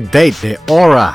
Date de Aura.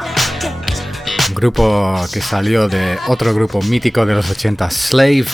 Un grupo que salió de otro grupo mítico de los 80, Slave.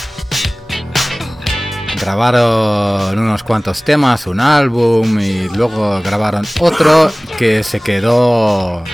Grabaron unos cuantos temas, un álbum y luego grabaron otro que se quedó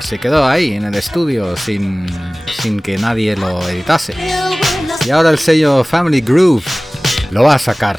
se quedó ahí en el estudio sin, sin que nadie lo editase. Y ahora el sello Family Groove lo va a sacar.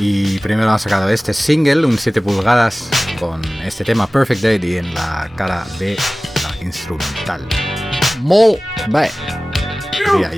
Y primero han sacado este single, un 7 pulgadas, con este tema Perfect Day y en la cara de la instrumental. Molt bé, diría.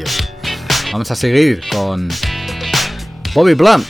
Vamos a seguir con Bobby Blunt,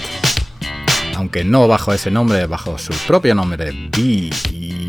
aunque no bajo ese nombre, bajo su propio nombre, B.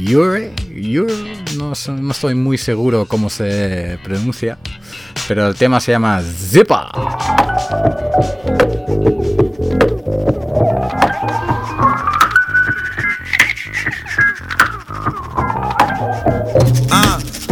Yure, no, no estoy muy seguro cómo se pronuncia, pero el tema se llama Zippa.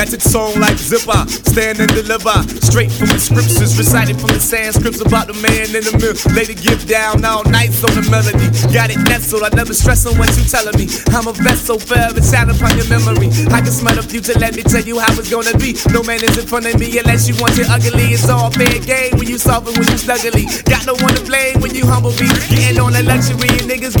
Got it song like zipper, stand and deliver. Straight from the scriptures, recited from the Sanscripts about the man in the middle. Lady give down all nights on the melody. Got it nestled, I never stress on what you telling me. I'm a vessel forever, sound upon your memory. I can smell the future, let me tell you how it's gonna be. No man is in front of me unless you want it ugly. It's all fair game when you soft and when you snuggly. Got no one to blame when you humble me. Getting on the luxury and niggas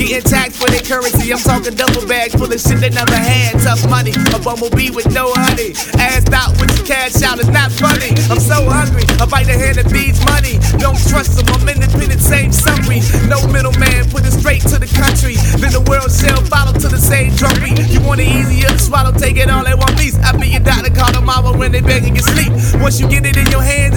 getting taxed for their currency. I'm talking double bag full of shit they never had. Tough money, a bumblebee with no honey. Asked out with your cash out, it's not funny. I'm so hungry, I bite the hand that feeds money. Don't trust them, I'm independent, same summary. No middleman, put it straight to the country. Then the world shall follow to the same drum beat. You want it easier swallow, take it all at one piece. I be your doctor, call tomorrow when they begging you sleep. Once you get it in your hands,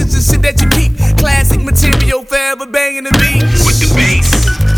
it's the shit that you keep. Classic material, forever banging the beat. With the bass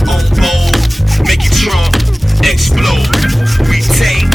on bold, make it trump, explode. We take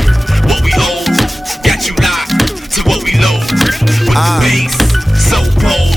With uh, the bass so bold,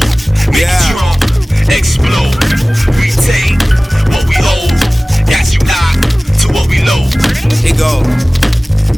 make yeah. it trump, explode. We take what we owe, got you locked to what we load. It go.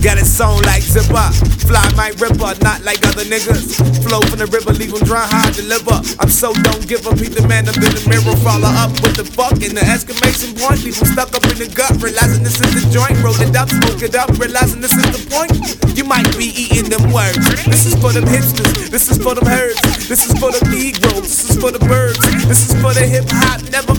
Got it sewn like zipper. Fly my ripper, not like other niggas. Flow from the river, leave them dry, hard deliver. I'm so don't give up, beat the man up in the mirror. Follow up with the fuck and the exclamation point. Leave them stuck up in the gut, realizing this is the joint. Roll it up, smoke it up, realizing this is the point. You might be eating them words. This is for them hipsters, this is for them herds. This is for the Negroes, this is for the birds. This is for the hip hop, never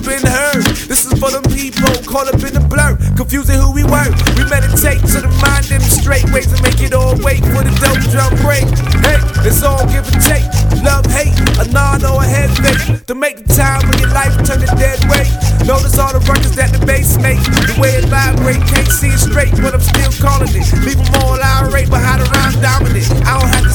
been heard. This is for them people caught up in the blur, confusing who we were. We meditate to the mind and straight ways to make it all wait for the dope drum break. Hey, it's all give and take. Love, hate, a nod or a head fake. To make the time of your life turn to dead weight. Notice all the records that the bass make. The way it vibrate, can't see it straight, but I'm still calling it. Leave them all irate, but how the rhyme dominant. I don't have to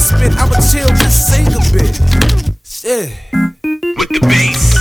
spit, I'ma chill, just sing a bit. Shit. With the bass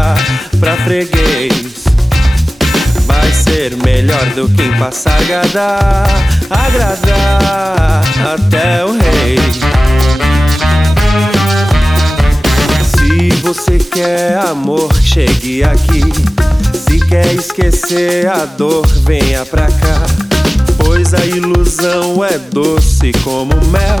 doce como mel.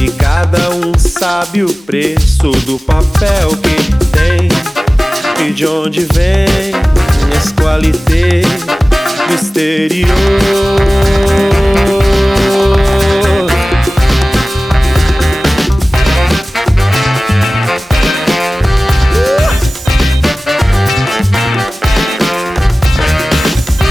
E cada um sabe o preço do papel que tem e de onde vem esse qualité do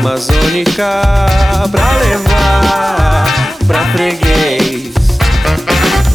Transamazônica pra levar pra freguês.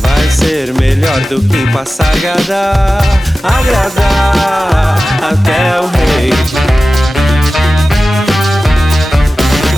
Vai ser melhor do que em Passagada, agradar até o rei.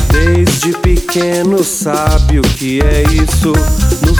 Desde pequeno sabe o que é isso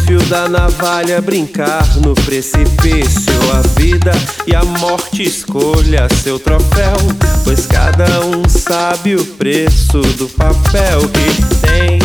fio da navalha brincar no precipício. A vida e a morte escolha seu troféu, pois cada um sabe o preço do papel que tem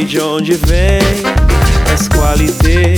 e de onde vem. As qualité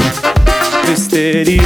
do exterior.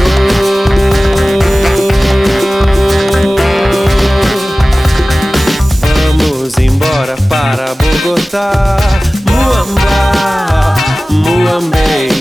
Vamos embora para Bogotá, Muamba, Muambei.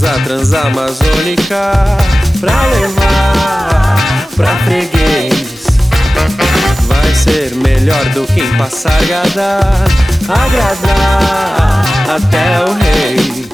Vamos cruzar Transamazônica pra levar pra freguês. Vai ser melhor do que em Passargada, agradar até o rei.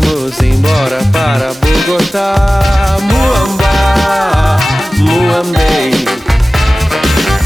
Vamos embora para Bogotá, Muamba, Muambei.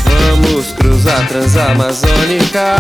Vamos cruzar Transamazônica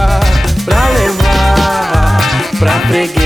pra levar pra freguês.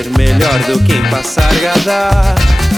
Ser melhor do que em Passargada,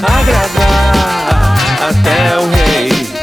agradar até o rei.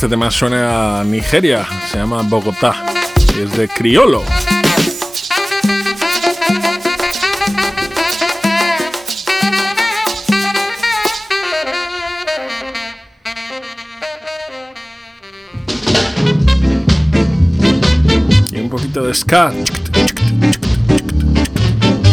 Este tema suena a Nigeria, se llama Bogotá y es de Criolo. Y un poquito de ska.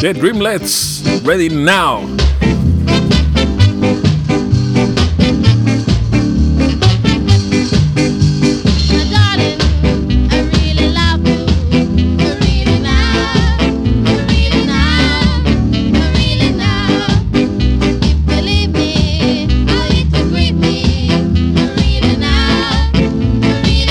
The Dreamlets, ready now.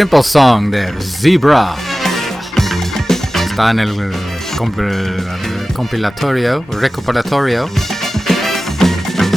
Simple Song de Zebra. Está en el compil- compilatorio, recuperatorio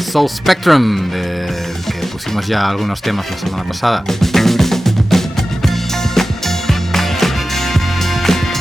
Soul Spectrum, del que pusimos ya algunos temas la semana pasada.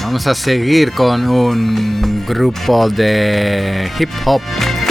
Vamos a seguir con un grupo de hip hop,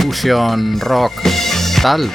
fusion rock, tal.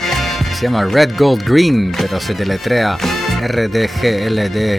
Se llama Red Gold Green, pero se deletrea RDGLDGRN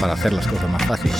para hacer las cosas más fáciles.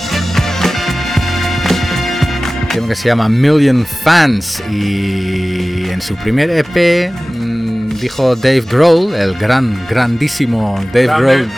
Tema que se llama Million Fans y en su primer EP mm, dijo Dave Grohl, el gran, grandísimo Dave Grande. Grohl,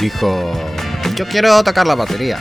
dijo yo quiero tocar la batería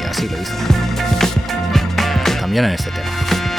y así lo hizo. También en este tema.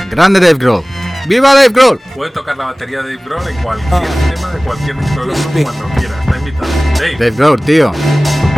Grande Dave Grohl. ¡Viva Dave Grohl! Puede tocar la batería de Dave Grohl en cualquier tema de cualquier micrófono cuando quiera. Está invitado. Dave, Dave Grohl, tío.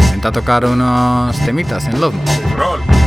Intenta tocar unos temitas en Love. Dave Grohl.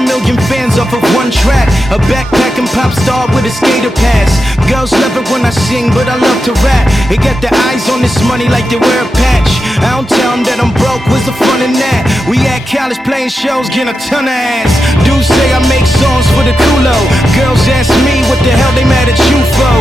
A million fans off of one track? A backpacking pop star with a skater pass. Girls love it when I sing, but I love to rap. They got their eyes on this money like they wear a patch. I don't tell them that I'm broke, what's the fun in that? We at college playing shows, getting a ton of ass. Dudes say I make songs for the culo. Girls ask me what the hell they mad at you for.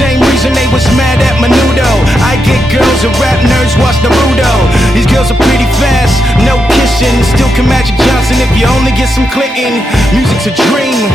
Same reason they was mad at Menudo. I get girls and rap nerds watch Naruto. These girls are pretty fast, no kissing. Still can Magic Johnson if you only get some Clinton. Music's a dream,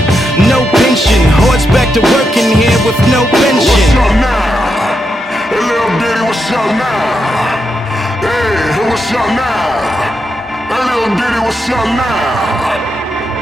no pension. Hordes back to working here with no pension. What's up now? Hey, little bitty, what's up now? Hey, what's up now? Hey, little bitty, what's up now?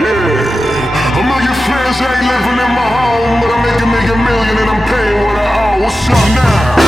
Yeah. A million fans ain't living in my home, but I'm making a million and I'm paying what I owe. What's up now?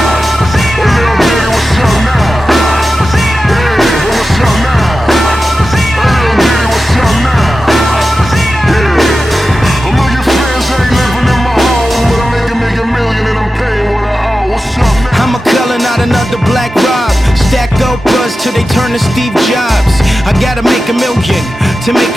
Hey,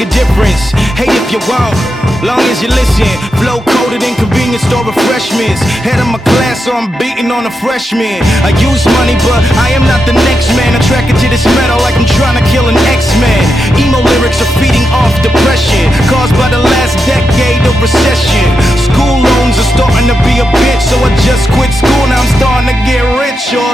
make a difference. Hate if you won't, long as you listen. Flow coated in convenience store refreshments. Head of my class, so I'm beating on a freshman. I use money, but I am not the next man. Attracted to this metal like I'm trying to kill an X-Man. Emo lyrics are feeding off depression caused by the last decade of recession. School loans are starting to be a bitch, so I just quit school. Now I'm starting to get rich or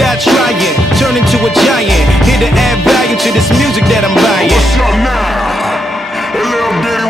die trying. Turn into a giant. Here to add value to this music that I'm buying. What's up now?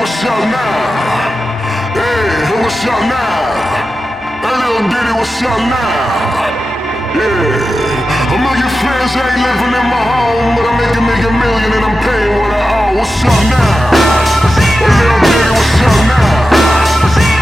Hey, what's up now? Hey, what's up now? Hey, little bitty, what's up now? Yeah. A million fans ain't living in my home, but I'm making me a million and I'm paying what I owe. What's up now? Hey, little bitty, what's up now?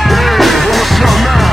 Hey, what's up now?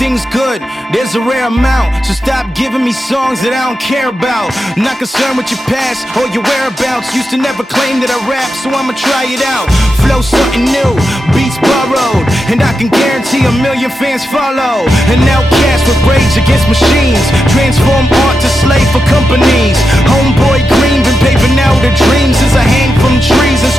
Anything's good, there's a rare amount. So stop giving me songs that I don't care about. Not concerned with your past or your whereabouts. Used to never claim that I rap, so I'ma try it out. Flow something new, beats borrowed. And I can guarantee a million fans follow. An outcast with rage against machines. Transform art to slave for companies. Homeboy Green been paving out a dream since I hang from trees and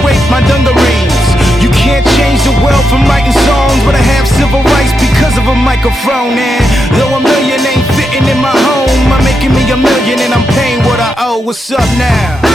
scrape my dungarees. Can't change the world from writing songs, but I have civil rights because of a microphone. And though a million ain't fitting in my home, I'm making me a million and I'm paying what I owe. What's up now?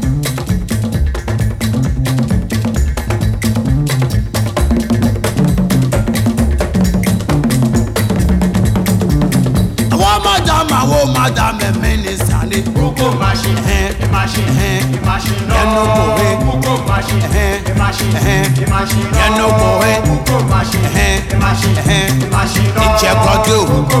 kò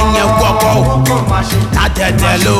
ìyẹn kọkọ o kò má ṣe tàtẹ̀tẹ̀ ló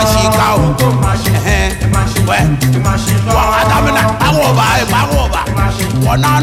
àṣìká o wẹ wọn adámínà àwọn ọba ẹgbẹ àwọn ọba wọn náà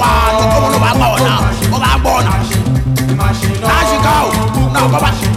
pa àtúntò bá gbà wọn náà wọn bá gbọ ọ̀nà àṣìká o náà kọ́ bá ṣe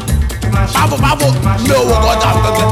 báfo báfo ní kọ́ta gẹ́gẹ́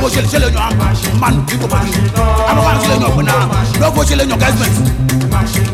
ko sele sele ɲɔ man iko man a ma ko an sele ɲɔ kunna dɔw ko sele ɲɔ gɛsibɛn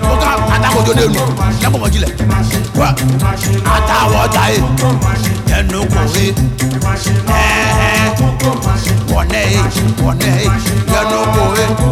o ka a ta ko jo den nu ne bɔbɔ ji lɛ wa a ta wɔ ta ye? E yɛnu ko ye ɛɛ wɔnɛ ye wɔnɛ ye yɛnu o yɛnu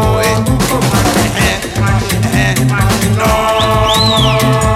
ko ye ɛɛ ɛɛ nɔɔ.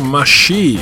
Mashi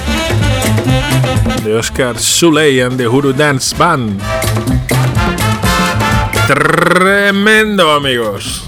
de Oscar Suley and the Huru Dance Band. Tremendo, amigos.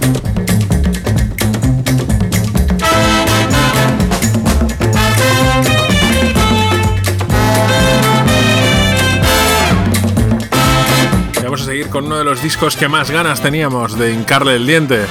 Vamos a seguir con uno de los discos que más ganas teníamos de hincarle el diente.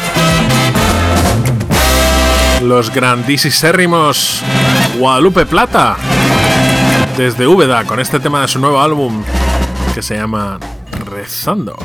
Los grandísimos Guadalupe Plata. Desde Úbeda, con este tema de su nuevo álbum que se llama Rezando.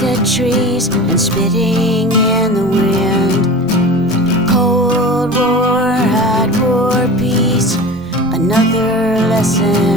Rustic trees and spitting in the wind. Cold war, hot war, peace. Another lesson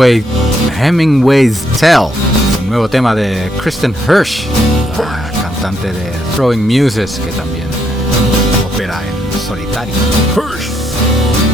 Hemingway, Hemingway's Tell, un nuevo tema de Kristen Hirsch, la cantante de Throwing Muses, que también opera en solitario.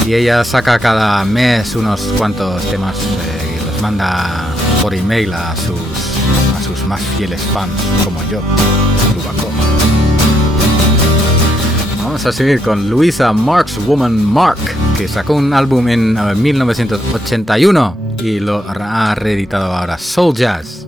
Y ella saca cada mes unos cuantos temas eh, y los manda por email a sus, a sus más fieles fans, como yo, Rubaco. Vamos a seguir con Luisa Marks Woman Mark, que sacó un álbum en eh, 1981 y lo ha reeditado ahora Soul Jazz,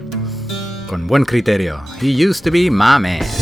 con buen criterio. He used to be my man.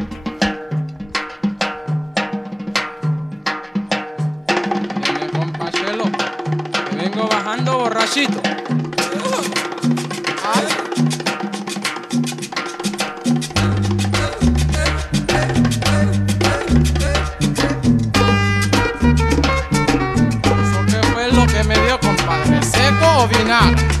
아!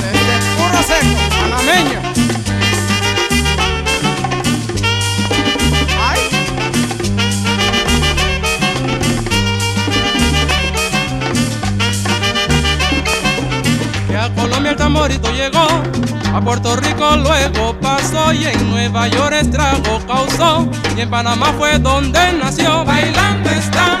y en Nueva York estrago causó y en Panamá fue donde nació. Bailando está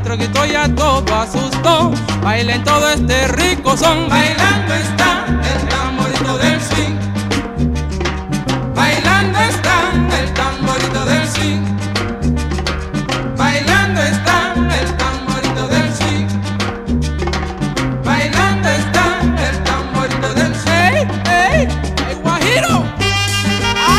cuatro ya todo asustó. Bailen todo este rico son. Bailando está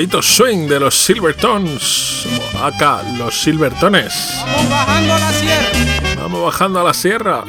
favorito swing de los Silvertones. Acá, los Silvertones. Vamos bajando a la sierra. Vamos bajando a la sierra.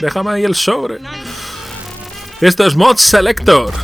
Déjame ahí el sobre. Esto es Mod Selector.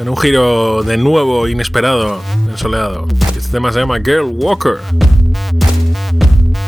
En un giro de nuevo inesperado ensoleado. Este tema se llama Girl Walker.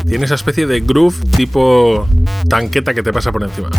Tiene esa especie de groove tipo tanqueta que te pasa por encima.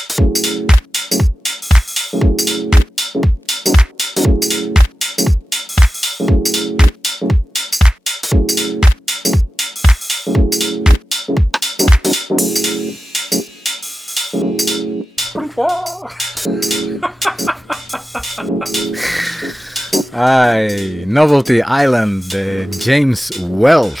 Island de James Welsh.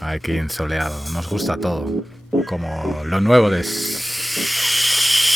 Aquí en soleado, nos gusta todo. Como lo nuevo de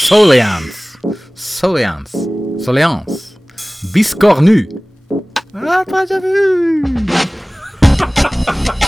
Soleance. Soleance. Soleance. Biscornu. Ah, pas vu.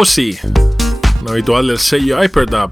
Ozzy, un habitual del sello Hyperdub.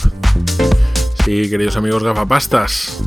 Sí, queridos amigos gafapastas,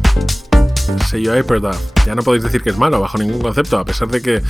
el sello Hyperdub. Ya no podéis decir que es malo bajo ningún concepto, a pesar de que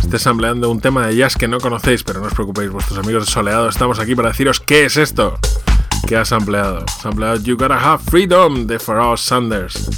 estés ampliando un tema de jazz que no conocéis, pero no os preocupéis, vuestros amigos de estamos aquí para deciros qué es esto que has ampliado. Has ampliado You Gotta Have Freedom de Pharoah Sanders,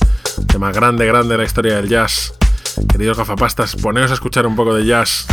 tema grande, grande de la historia del jazz. Queridos gafapastas, poneos a escuchar un poco de jazz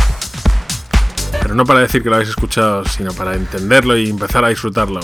pero no para decir que lo habéis escuchado, sino para entenderlo y empezar a disfrutarlo.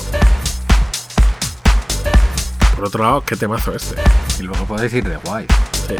Por otro lado, qué temazo este. Y luego podéis ir de guay. Sí.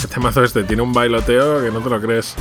Qué temazo este, tiene un bailoteo que no te lo crees.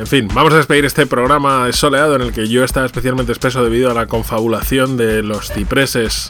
En fin, vamos a despedir este programa soleado en el que yo estaba especialmente espeso debido a la confabulación de los cipreses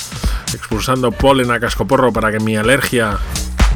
expulsando polen a cascoporro para que mi alergia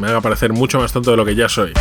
me haga parecer mucho más tonto de lo que ya soy.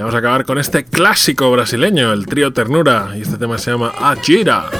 Y vamos a acabar con este clásico brasileño, el trío Ternura, y este tema se llama Achira.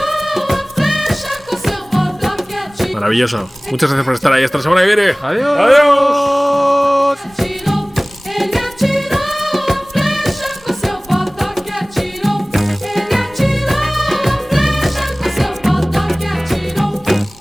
Maravilloso. Muchas gracias por estar ahí. Hasta la semana que viene. Adiós. Adiós.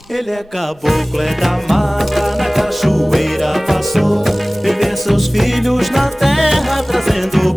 Ele é caboclo, é da mata, na cachoeira passou. Viver seus filhos na terra, trazendo o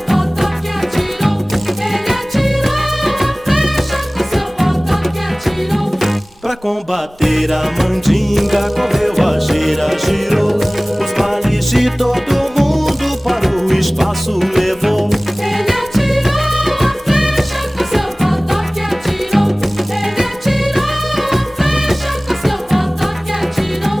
combater a mandinga, correu a gira, girou. Os males de todo mundo para o espaço levou. Ele atirou a flecha com seu botoque atirou. Ele atirou a flecha com seu botoque atirou.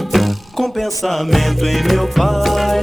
Com pensamento em meu pai,